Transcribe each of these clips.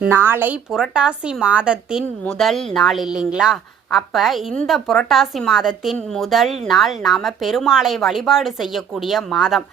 நாளை புரட்டாசி மாதத்தின் முதல் நாள் இல்லைங்களா? அப்போ இந்த புரட்டாசி மாதத்தின் முதல் நாள் நாம் பெருமாளை வழிபாடு செய்யக்கூடிய மாதம்.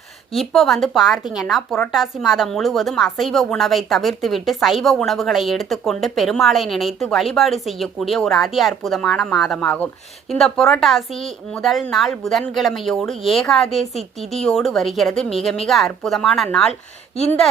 இப்போ வந்து பார்த்தீங்கன்னா புரட்டாசி மாதம் முழுவதும் அசைவ உணவை தவிர்த்துவிட்டு சைவ உணவுகளை எடுத்துக்கொண்டு பெருமாளை நினைத்து வழிபாடு செய்யக்கூடிய ஒரு அதி அற்புதமான மாதமாகும். இந்த புரட்டாசி முதல் நாள் புதன்கிழமையோடு ஏகாதேசி திதியோடு வருகிறது. மிக மிக அற்புதமான நாள். இந்த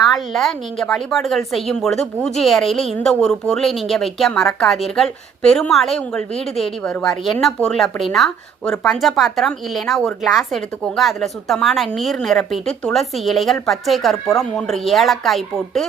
நாளில் நீங்கள் வழிபாடுகள் செய்யும் பொழுது பூஜை அறையில் இந்த ஒரு பொருளை நீங்கள் வைக்க மறக்காதீர்கள். பெருமாளை உங்கள் வீடு தேடி வருவார். என்ன பொருள் அப்படின்னா ஒரு பஞ்சபாத்திரம் இல்லைன்னா ஒரு கிளாஸ் எடுத்துக்கோங்க. அதில் சுத்தமான நீர் நிரப்பிட்டு துளசி இலைகள் பச்சை கற்பூரம் மூன்று ஏலக்காய் போட்டு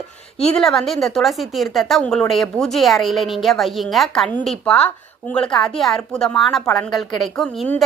இதில் வந்து இந்த துளசி தீர்த்தத்தை உங்களுடைய பூஜை அறையில் நீங்கள் வையுங்க. கண்டிப்பாக உங்களுக்கு அதி அற்புதமான பலன்கள் கிடைக்கும். இந்த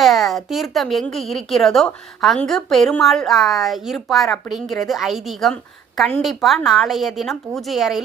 தீர்த்தம் எங்கு இருக்கிறதோ அங்கு பெருமாள் இருப்பார் அப்படிங்கிறது ஐதீகம். கண்டிப்பாக நாளைய தினம் பூஜை அறையில்